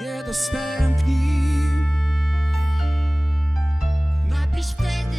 niedostępni. Napisz wtedy.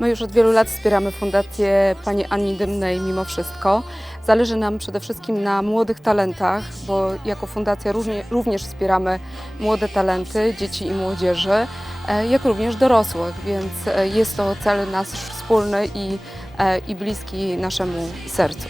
My już od wielu lat wspieramy Fundację Pani Anni Dymnej mimo wszystko. Zależy nam przede wszystkim na młodych talentach, bo jako fundacja również wspieramy młode talenty, dzieci i młodzieży, e, jak również dorosłych, więc e, jest to cel nasz wspólny i, e, i bliski naszemu sercu.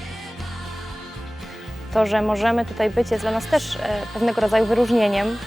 To, że możemy tutaj być, jest dla nas też e, pewnego rodzaju wyróżnieniem. Mm,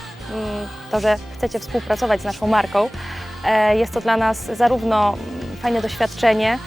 To, że chcecie współpracować z naszą marką, e, jest to dla nas zarówno fajne doświadczenie,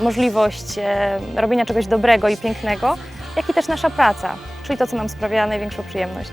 możliwość e, robienia czegoś dobrego i pięknego, jak i też nasza praca, czyli to, co nam sprawia największą przyjemność.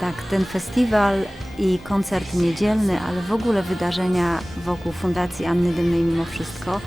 Tak, ten festiwal i koncert niedzielny, ale w ogóle wydarzenia wokół Fundacji Anny Dymnej mimo wszystko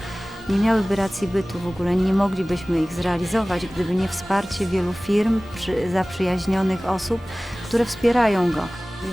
nie miałyby racji bytu, w ogóle nie moglibyśmy ich zrealizować, gdyby nie wsparcie wielu firm, przy, zaprzyjaźnionych osób, które wspierają go.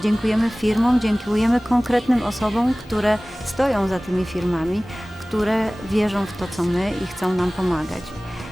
Dziękujemy firmom, dziękujemy konkretnym osobom, które stoją za tymi firmami, które wierzą w to, co my i chcą nam pomagać.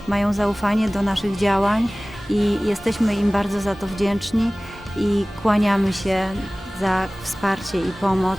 Mają zaufanie do naszych działań i jesteśmy im bardzo za to wdzięczni i kłaniamy się za wsparcie i pomoc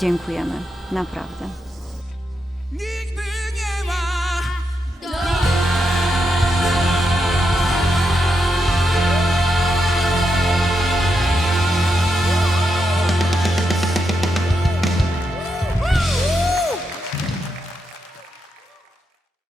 dziękujemy. Naprawdę. Nigdy